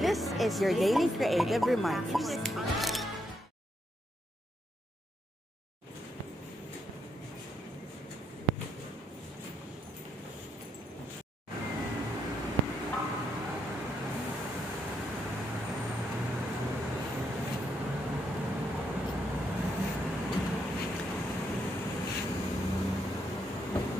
This is your daily creative reminders.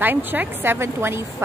Time check, 7.25.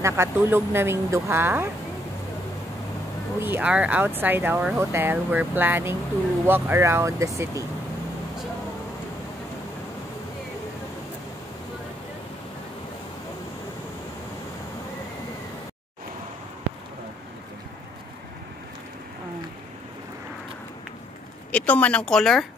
Nakatulog naming duha. We are outside our hotel. We're planning to walk around the city. Ito man ang color?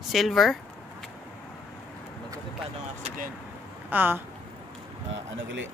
Silver? Paano ang accident? Ah. Ah, ano gali?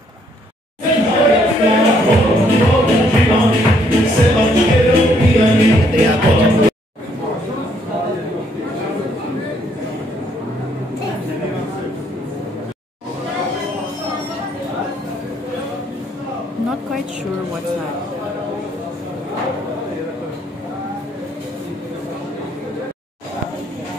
Not quite sure what's that.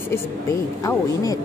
This is big. Oh, init.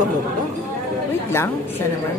Gumuto. Wait lang. Isa naman.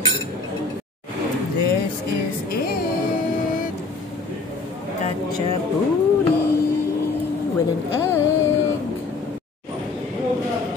This is it. Kachapuri with an egg.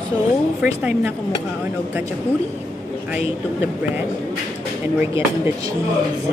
So, first time na kumukaon og kachapuri. I took the bread and we're getting the cheese.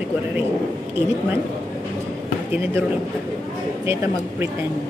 Nagwara rin. Init man. Tinidoro lang. Neta mag-pretend.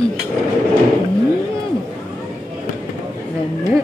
Mmm. Lami.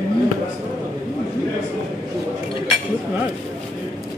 Mmm. Looks nice.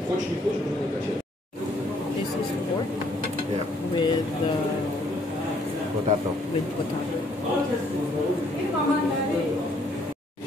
This is pork Yeah, with uh, potato. with potato.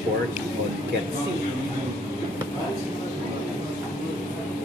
Pork on ketsi.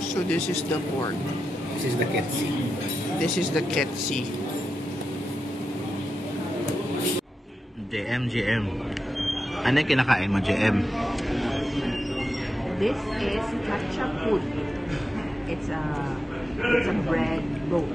So this is the pork. This is the ketsi. This is the ketsi. JM, JM. Ano yung kinakain mo, JM? This is kachapuri. It's a it's a bread roll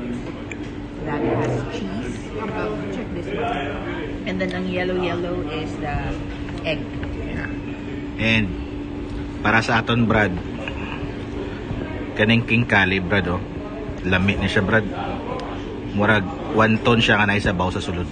that has cheese. Check this one. And then ang yellow yellow is the egg. Yeah. And, para sa aton, Brad, kaning king kali, Brad, oh. Lami na siya, Brad. Murag, one ton siya nga na isabaw sa sulod.